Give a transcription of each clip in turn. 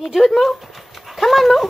Can you do it, Moo? Come on, Moo.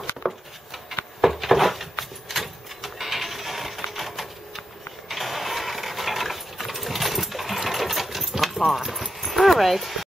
Uh-huh. All right.